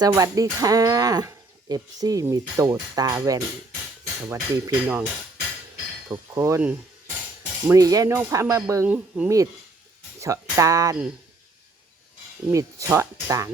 สวัสดีค่ะเอฟซีมีโตดตาแว่นสวัสดีพี่น้อง ทุกคนมือยายนงพามาเบิงมีดเฉาะตาลมีดเฉาะตาล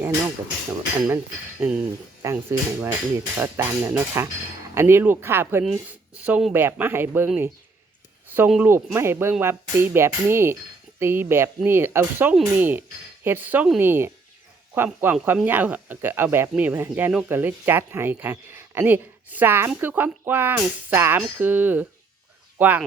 ยายนงกับอันมันอืมตั้งซื้อให้ว่ามีดเฉาะตาลน่ะเนาะค่ะอันนี้ลูกค้าเพิ่นทรงแบบมาให้เบิงนี่ทรงรูปมาให้เบิ่งว่าตีแบบนี้ ตีแบบนี้ เอาทรงนี้เฮ็ดทรงนี้ ความกว้างความยาวก็เอาแบบนี้ยายนกก็เลยจัดให้ค่ะ อันนี้สามคือความกว้างสามคือกว้าง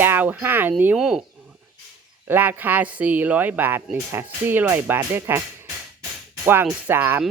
ยาวห้านิ้ว ราคาสี่ร้อยบาทนี่ค่ะสี่ร้อยบาทเด้วยค่ะ กว้างสาม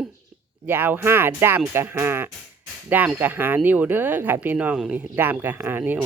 ยาวห้าด้ามกับห้าด้ามกับหานิ้วเด้อค่ะพี่น้องนี่ด้ามกับหานิ้ว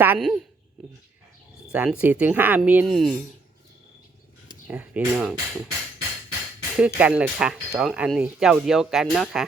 สัน สันสี่ถึงห้ามิลพี่น้อง คือกันเลยค่ะสองอันนี้เจ้าเดียวกันเนาะค่ะ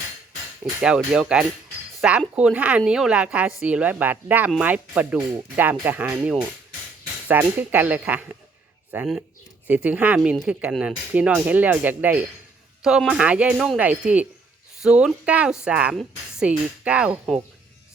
เจ้าเดียวกันสามคูณห้านิ้วราคาสี่ร้อยบาท ด้ามไม้ประดู่ด้ามกระหานิ้ว สันคือกันเลยค่ะสันสี่ถึงห้ามิลคือกันนั่นพี่น้องเห็นแล้วอยากได้ โทรมาหายายน้องได้ที่ศูนย์เก้าสามสี่เก้าหก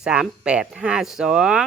สามแปดห้าสอง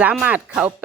สามารถเข้าไป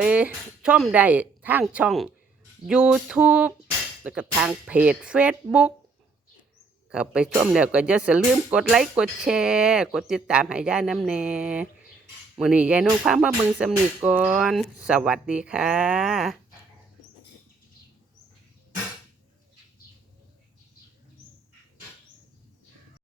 ชมได้ทางช่อง YouTube แล้วก็ทางเพจ Facebook เข้าไปชมแล้วก็อย่าลืมกดไลค์กดแชร์ กดติดตามให้ย่ายน้ำแน่มื้อนี้ยายนุ่งพามาเบิ่งสำนีก่อน สวัสดีค่ะ